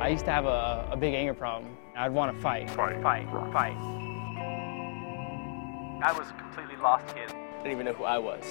I used to have a, a big anger problem. I'd want to fight, fight, fight, fight. I was a completely lost kid. didn't even know who I was.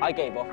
I gave up.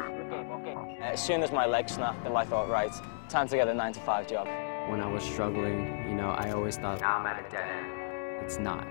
As soon as my leg snapped and I felt right, time to get a 9 to 5 job. When I was struggling, you know, I always thought, Now I'm at a dead end. it's not.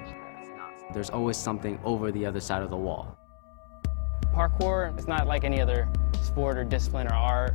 There's always something over the other side of the wall. Parkour is not like any other sport or discipline or art.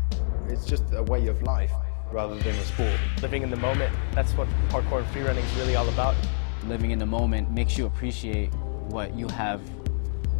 It's just a way of life rather than a sport. Living in the moment, that's what parkour and freerunning is really all about. living in the moment makes you appreciate what you have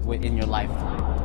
in your life.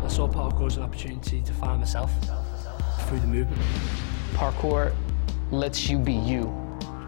I saw parkour as an opportunity to find myself through the movement. Parkour lets you be you.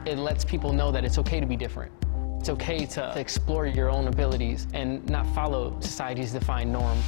It lets people know that it's okay to be different. It's okay to explore your own abilities and not follow society's defined norm.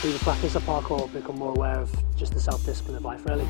Through the practice of parkour, I've become more aware of just the self-discipline of life, really.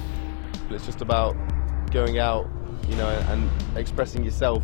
It's just about going out, you know, and expressing yourself.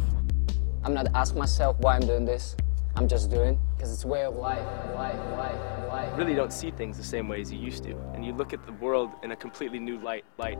I'm not asking myself why I'm doing this. I'm just doing because it's way of life, life, life, life. Really don't see things the same way as you used to, and you look at the world in a completely new light. light.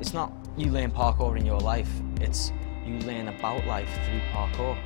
It's not you learn parkour in your life, it's you learn about life through parkour.